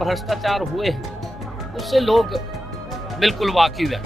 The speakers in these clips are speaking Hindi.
भ्रष्टाचार हुए हैं, उससे लोग बिल्कुल वाकिफ है।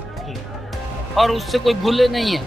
और उससे कोई भूले नहीं है।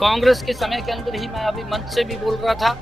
कांग्रेस के समय के अंदर ही मैं अभी मंच से भी बोल रहा था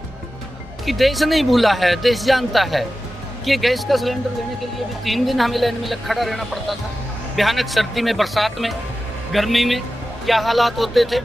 कि देश नहीं भूला है, देश जानता है कि गैस का सिलेंडर लेने के लिए भी तीन दिन हमें लाइन में खड़ा रहना पड़ता था। भयानक सर्दी में, बरसात में, गर्मी में क्या हालात होते थे?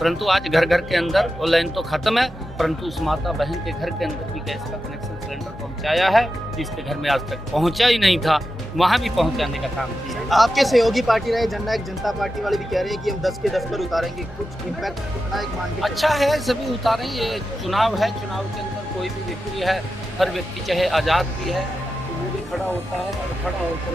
परंतु आज घर घर के अंदर वो लाइन तो खत्म है परंतु उस माता बहन के घर के अंदर भी गैस का कनेक्शन सिलेंडर पहुँचाया है जिसके घर में आज तक पहुँचा ही नहीं था वहाँ भी पहुँचाने का काम किया आपके सहयोगी पार्टी रहे जननायक जनता पार्टी वाले भी कह रहे हैं कि हम 10 के 10 पर उतारेंगे कुछ इम्पैक्ट कितना एक मान अच्छा है सभी उतारें ये चुनाव है चुनाव के अंदर कोई भी व्यक्ति है हर व्यक्ति चाहे आज़ाद भी है तो वो भी खड़ा होता है और खड़ा होकर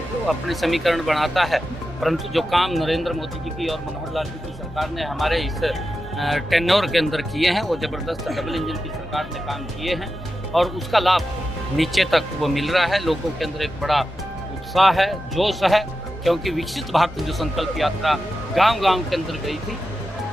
के वो अपने समीकरण बनाता है। परंतु जो काम नरेंद्र मोदी जी की और मनोहर लाल जी की सरकार ने हमारे इस टेन्योर के अंदर किए हैं, वो ज़बरदस्त डबल इंजन की सरकार ने काम किए हैं और उसका लाभ नीचे तक वो मिल रहा है। लोगों के अंदर एक बड़ा उत्साह है, जोश है, क्योंकि विकसित भारत जो संकल्प यात्रा गाँव गाँव के अंदर गई थी,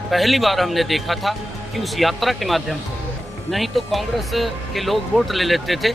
पहली बार हमने देखा था कि उस यात्रा के माध्यम से नहीं तो कांग्रेस के लोग वोट ले लेते थे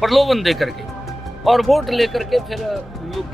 प्रलोभन दे करके और वोट लेकर के फिर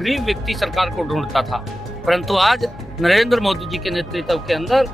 गरीब व्यक्ति सरकार को ढूंढता था। परंतु आज नरेंद्र मोदी जी के नेतृत्व के अंदर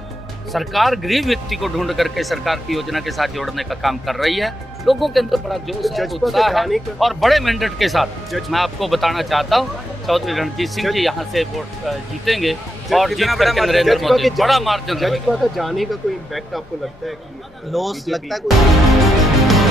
सरकार गरीब व्यक्ति को ढूंढ करके सरकार की योजना के साथ जोड़ने का काम कर रही है। लोगों के अंदर बड़ा जोश है उत्साह है और बड़े मैंडेट के साथ। मैं आपको बताना चाहता हूँ चौधरी रणजीत सिंह जी यहाँ से वोट जीतेंगे और जीत करके नरेंद्र मोदी बड़ा मार्जिन जाने का कोई इम्पैक्ट आपको लगता है लॉस लगता है कोई?